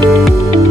Música